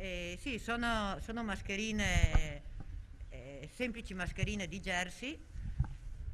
Eh, sì, sono, sono mascherine, eh, semplici mascherine di jersey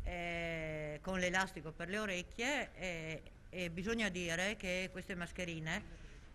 eh, con l'elastico per le orecchie eh, e bisogna dire che queste mascherine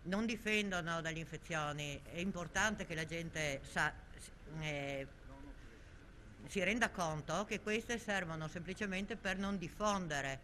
non difendono dalle infezioni, è importante che la gente sa, eh, si renda conto che queste servono semplicemente per non diffondere,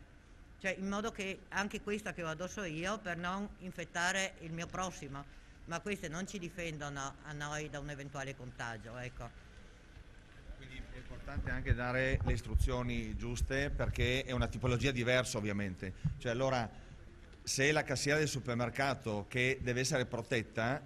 cioè in modo che anche questa che ho addosso io per non infettare il mio prossimo ma queste non ci difendono a noi da un eventuale contagio. Ecco. Quindi è importante anche dare le istruzioni giuste perché è una tipologia diversa ovviamente. Cioè allora se la cassiera del supermercato che deve essere protetta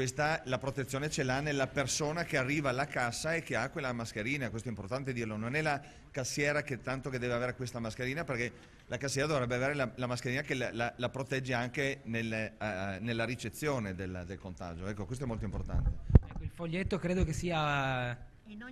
questa, la protezione ce l'ha nella persona che arriva alla cassa e che ha quella mascherina, questo è importante dirlo, non è la cassiera che tanto che deve avere questa mascherina perché la cassiera dovrebbe avere la, la mascherina che la, la, la, protegge anche nel, uh, nella ricezione del, del, contagio, ecco questo è molto importante. Ecco, il foglietto credo che sia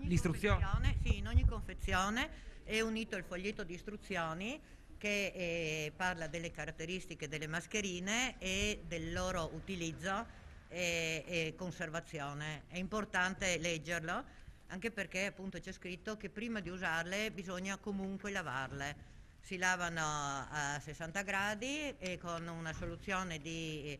l'istruzione. Sì, in ogni confezione è unito il foglietto di istruzioni che eh, parla delle caratteristiche delle mascherine e del loro utilizzo e, e conservazione. È importante leggerlo anche perché appunto c'è scritto che prima di usarle bisogna comunque lavarle. Si lavano a 60 gradi e con una soluzione di,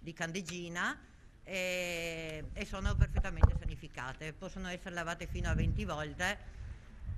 di candeggina e, e, sono perfettamente sanificate. Possono essere lavate fino a 20 volte,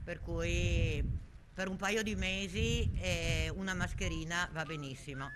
per cui per un paio di mesi eh, una mascherina va benissimo.